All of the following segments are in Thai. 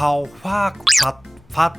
เขาฟากพัดพัด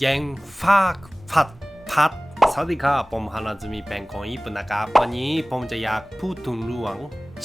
เยังฟากพัดพัดสวัสดีครับผมฮานาซึมิเป็นคนญี่ปุ่นนะครับ วันนี้ผมจะอยากพูดถึงเรื่อง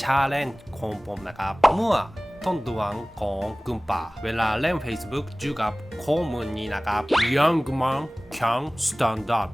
ชาเลนจ์ของผมนะครับ เมื่อต้นดือนของกุมภาเวลาเล่น Facebook อยู่กับข้อมูลนี้นะครับ Young Man Can Stand Up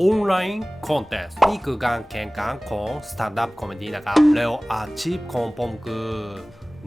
ออนไลน์คอนเทสต์นี่คือการแข่งขันของสแตนด์อัพคอมเมดี้นะครับแล้วอาชีพของผมคือ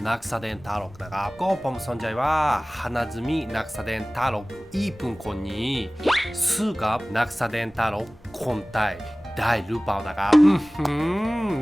นักแสดงตลกนะครับก็ผมสนใจว่าฮานาซึมินักแสดงตลกญี่ปุ่นคนนี้สู้กับนักแสดงตลกคนไทยได้หรือเปล่านะครับ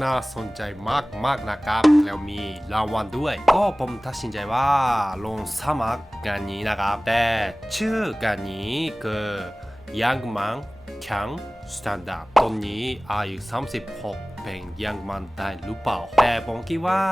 น่าสนใจมากมากนะครับ แล้วมีรางวัลด้วย ก็ผมตัดสินใจว่าลงสมัครงานนี้นะครับ แต่ชื่องานนี้คือ Young Man Can Stand Up ตอนนี้อายุ 36 เป็น Young Man ได้หรือเปล่า แต่ผมคิดว่า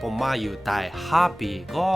ผมมาอยู่ไทย5ปีก็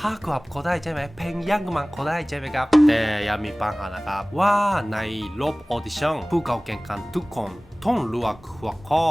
ห้าขวบก็ได้ใช่ไหมเพลงยังมันก็ได้ใช่ไหมครับ แต่ยังมีปัญหานะครับ ว่าในรอบออดิชั่นผู้เข้าแข่งขันทุกคนต้องเลือกหัวข้อ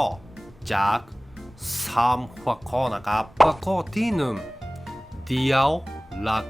จาก3หัวข้อนะครับ หัวข้อที่หนึ่งเดียวรัก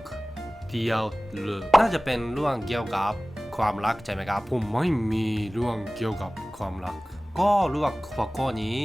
เดียวหรือน่าจะเป็นเรื่องเกี่ยวกับ ความรักใช่ไหมครับ ผมไม่มีเรื่องเกี่ยวกับความรัก ก็เลือกหัวข้อนี้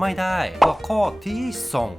ไม่ได้หัวข้อที่สอง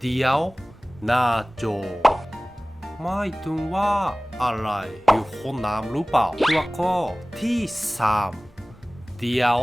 เดียวหน้าจอหมายถึงว่าอะไรอยู่ห้องน้ำหรือเปล่าหัวข้อที่สามเดียว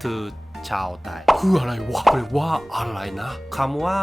เธอชาวไทยคืออะไรวะแปลว่าอะไรนะคำว่า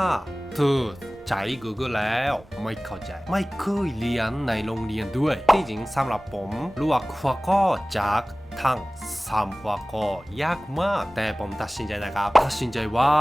เธอ ใช้ Google แล้วไม่เข้าใจ ไม่เคยเรียนในโรงเรียนด้วย ที่จริงสำหรับผมลวกหัวข้อจากทั้งสามหัวข้อยากมาก แต่ผมตัดสินใจนะครับตัดสินใจว่า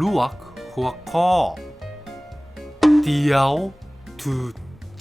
ลวกหัวข้อเดียวทู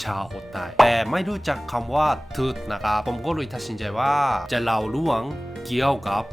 ชาวไทยแต่ไม่รู้จักคำว่าทูนะครับผมก็เลยตัดสินใจว่าจะเล่าเรื่องเกี่ยวกับ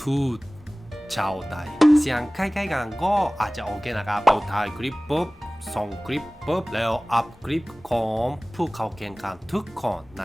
ทูชาวไทย เสียงใกล้ๆกันก็อาจจะโอเคนะครับเราถ่ายคลิปปุ๊บส่งคลิปปุ๊บแล้วอัพคลิปของผู้เข้าแข่งขันทุกคนใน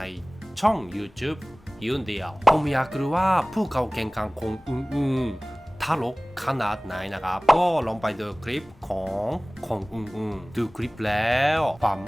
ช่อง YouTube ยืนเดียวผมอยากรู้ว่าผู้เข้าแข่งขันคนอื่นๆตลกขนาดไหนนะครับ ก็ลองไปดูคลิปของคนอื่นๆดูคลิปแล้วปั๊ม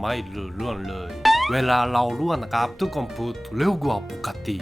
ไม่รู้เรื่องเลย เวลาเราล้วนนะครับ ทุกคนพูดเร็วกว่าปกติ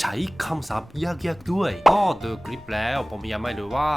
ใช้คำศัพท์ยากๆด้วย ก็ดูคลิปแล้วผมยังไม่รู้ว่า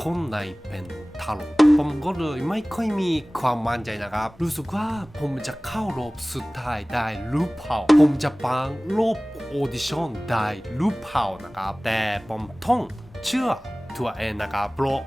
คนไหนเป็นตลกผมก็เลยไม่ค่อยมีความมั่นใจนะครับ รู้สึกว่าผมจะเข้ารอบสุดท้ายได้หรือเปล่าผมจะปังรอบออดิชั่นได้หรือเปล่านะครับ แต่ผมต้องเชื่อตัวเองนะครับเพราะ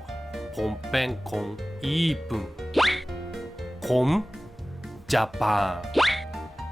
ผมเป็นคนญี่ปุ่นผมจะปัง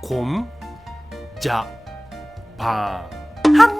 ผมจะปัง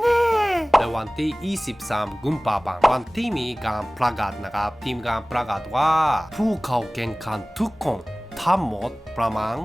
ในวันที่ 23 กุมภาพันธ์วันที่มีการประกาศนะครับทีมการประกาศว่าผู้เข้าแข่งขันทุกคนทั้งหมดประมาณ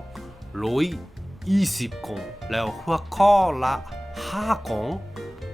120คน แล้วหัวข้อละ5คน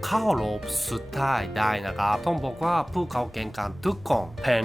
เข้ารอบสุดท้ายได้นะครับต้องบอกว่าผู้เข้าแข่งขันทุกคนเป็น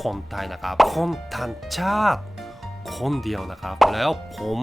คนไทยนะครับ คนต่างชาติคนเดียวนะครับ แล้วผม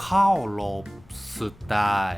เข้ารอบสุดท้าย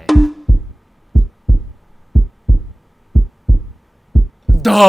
ดา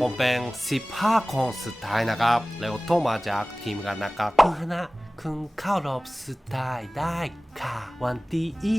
ผมเป็น15คนสุดท้ายนะครับ แล้วโทรมาจากทีมงานนะครับคุณฮนะคุณเข้ารอบสุดท้ายได้ค่ะ วันที่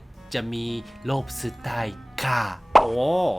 27 จะมีรอบสุดท้ายค่ะ โอ้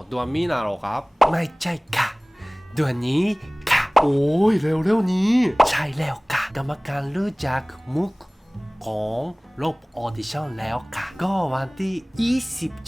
เดือนมีนาเหรอครับ ไม่ใช่ค่ะเดือนนี้ค่ะ โอ้ยเร็วๆนี้ ใช่แล้วค่ะ กรรมการรู้จักมุกของรอบออดิชั่นแล้วค่ะ ก็วันที่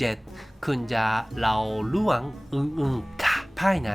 27 คุณจะเล่าเรื่องอื่นๆค่ะ ภายใน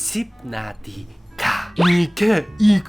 10 นาทีค่ะ มีแค่อีก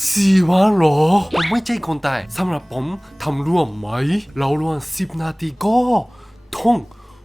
4วันเหรอ ผมไม่ใช่คนตายสำหรับผมทำร่วมไหม เราร่วม10 นาทีก็ท่อง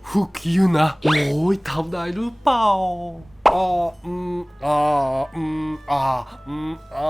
ฝึกอยู่นะ โอ้ยทำได้หรือเปล่า อ่าอืมอ่าอืมอ่าอืมอ่า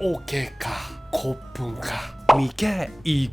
โอเคค่ะขอบคุณค่ะ มีแค่อีก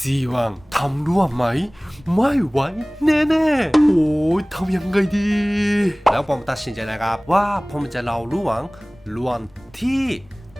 สี่วันทำร่วมไหม ไม่ไหวแน่ๆ โอ้ยทำยังไงดี แล้วผมตัดสินใจนะครับ ว่าผมจะเล่าเรื่องเรื่องที่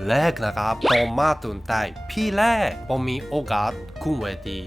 แรกนะครับตอนมาตุนไตพี่แรกผมมีโอกาสขึ้นเวที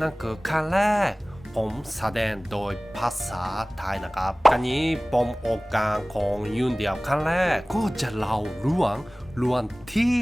นั่นคือครั้งแรก ผมแสดงโดยภาษาไทยนะครับอันนี้ผมโอกาสของยุนเดียวครั้งแรกก็จะเล่าเรื่องรวนที่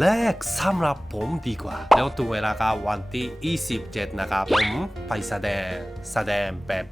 แรกสำหรับผมดีกว่า แล้วตัวเวลาก็วันที่ 27 นะครับผมไปแสดงแสดงแบบ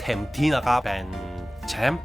เต็มที่นะครับเป็นแชมป์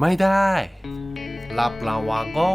ไม่ได้ รับรางวัลก็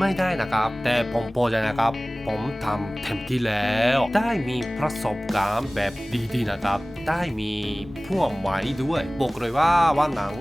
ไม่ได้นะครับ แต่ผมพอใจนะครับ ผมทำเต็มที่แล้ว ได้มีประสบการณ์แบบดีๆนะครับ ได้มีผู้หมายด้วย บอกเลยว่าว่าหนัง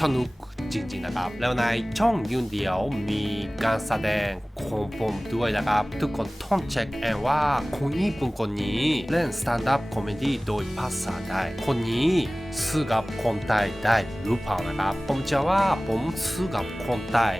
สนุกจริงๆนะครับ แล้วในช่องยุนเดียวมีการแสดงของผมด้วยนะครับ ทุกคนต้องเช็คเองว่าคนญี่ปุ่นคนนี้เล่นสแตนด์อัพคอมเมดี้โดยภาษาไทยคนนี้สื่อกับคนไทยได้หรือเปล่านะครับ ผมเชื่อว่าผมสื่อกับคนไทย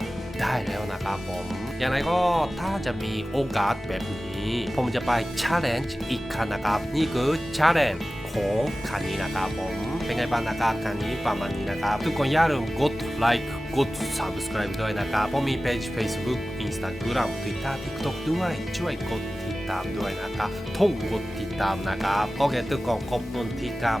ได้แล้วนะครับผมอย่างไรก็ถ้าจะมีโอกาสแบบนี้ ผมจะไป challenge อีกครั้งนะครับ นี่คือ challenge ของคันนี้นะครับผมเป็นไงบ้างนะครับคันนี้ประมาณนี้นะครับ ทุกคนอย่าลืมกดไลค์กด subscribe ด้วยนะครับ ผมมีเพจ Facebook Instagram Twitter TikTok ด้วยช่วยกดติดตามด้วยนะครับต้องกดติดตามนะครับโอเคทุกคนขอบคุณที่ตาม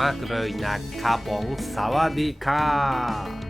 มากๆเลยนะครับผมสวัสดีครั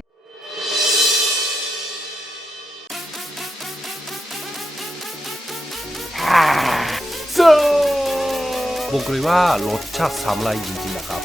บบอกเลยว่ารสชาติสามไรจริงๆนะครับ